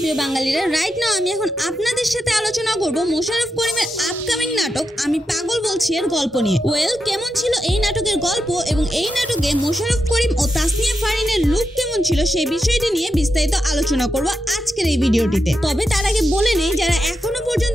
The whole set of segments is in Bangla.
প্রিয় বাঙালিরা রাইট নাও আমি এখন আপনাদের সাথে আলোচনা করব মোশারফ করিমের আপকামিং নাটক, আমি পাগল বলছি এর গল্প নিয়ে। ওয়েল কেমন ছিল এই নাটকের গল্প এবং এই নাটকে মোশারফ করিম ও তাসনিয়া ফারিনের লুক কেমন ছিল সেই বিষয়টি নিয়ে বিস্তারিত আলোচনা করব আজকের এই ভিডিওটিতে। তবে তার আগে বলে নেই, যারা এখনও পর্যন্ত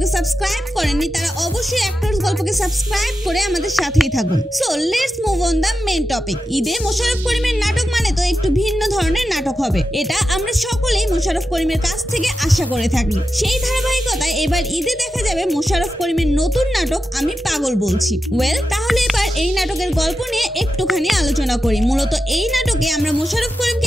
গল্পকে সাবস্ক্রাইব করেননি, তারা অবশ্যই অ্যাক্টরস গল্পকে সাবস্ক্রাইব করে আমাদের সাথেই থাকুন। So let's move on the main topic ঈদে মোশাররফ করিমের নাটক মানে তো একটু ভিন্ন ধরনের নাটক হবে। এটা আমরা সকলেই মোশাররফ করিমের কাছ থেকে আশা করে থাকি। সেই ধারাবাহিকতায় এবার ঈদে দেখা যাবে মোশাররফ করিমের নতুন নাটক, আমি পাগল বলছি। ওয়েল তাহলে এবার এই নাটকের গল্প নিয়ে একটুখানি আলোচনা করি। মূলত এই নাটকে আমরা মোশাররফ করিমকে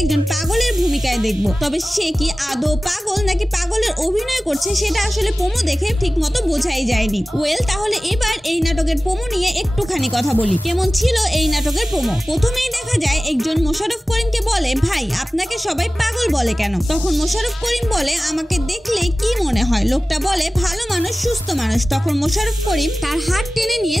একজন পাগলের ভূমিকায় দেখব। তবে সে কি আদৌ পাগল, নাকি পাগলের অভিনয় করছে সেটা আসলে পোমো দেখে ঠিক মতো বোঝাই যায়নি। ওয়েল তাহলে এবার এই নাটকের পোমো নিয়ে একটুখানি কথা বলি। কেমন ছিল এই নাটকের পোমো প্রথমেই দেখা যায় একজন মোশারফ করিমকে বলে, ভাই, আপনাকে সবাই পাগল বলে কেন? তখন মোশারফ করিম বলে, আমাকে দেখলে কি মনে হয়? লোকটা বলে, ভালো মানুষ, সুস্থ মানুষ। তখন মোশারফ করিম তার হাত টেনে নিয়ে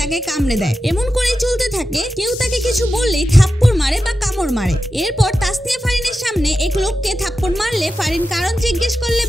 তাকে কামড়ে দেয়। এমন করেই চলতে থাকে, কেউ তাকে কিছু বললেই থাপ্পড় মারে বা কামড় মারে। এরপর তাসনিয়া ফারিনের সামনে এক লোককে থাপ্পড় মারলে ফারিন কারণ জিজ্ঞেস করলে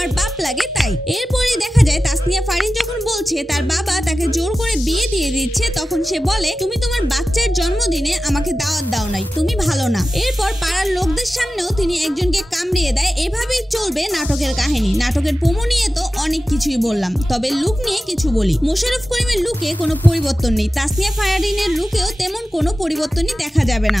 আমার বাপ লাগে তাই। এরপরে দেখা যায়, তাসনিয়া ফারিন যখন বলছে, তার বাবা তাকে জোর করে বিয়ে দিয়ে দিচ্ছে, তখন সে বলে, তুমি তোমার বাচ্চার জন্মদিনে আমাকে দাওয়াত দাও নাই, তুমি ভালো না। এরপর পাড়ার লোকদের সামনেও তিনি একজনকে কামড়িয়ে দেয়। এভাবেই চলবে নাটকের কাহিনী। নাটকের পোমো নিয়ে তো অনেক কিছুই বললাম। তবে লুক নিয়ে কিছু বলি। মোশারফ করিমের লুকে কোনো পরিবর্তন নেই। তাসনিয়া ফায়ারিনের লুকেও তেমন কোনো পরিবর্তনই দেখা যাবে না।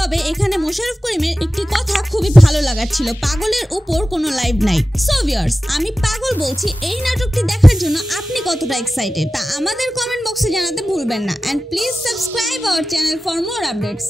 তবে এখানে মোশারফ করিমের একটি কথা খুবই ভালো লাগার ছিল। পাগলের উপর কোনো লাইভ নাই। সো ভিউয়ার্স আমি পাগল বলছি, এই নাটকটি দেখার জন্য আপনি কতটা এক্সাইটেড তা আমাদের কমেন্ট বক্সে জানাতে ভুলবেন না। And please subscribe our channel for more updates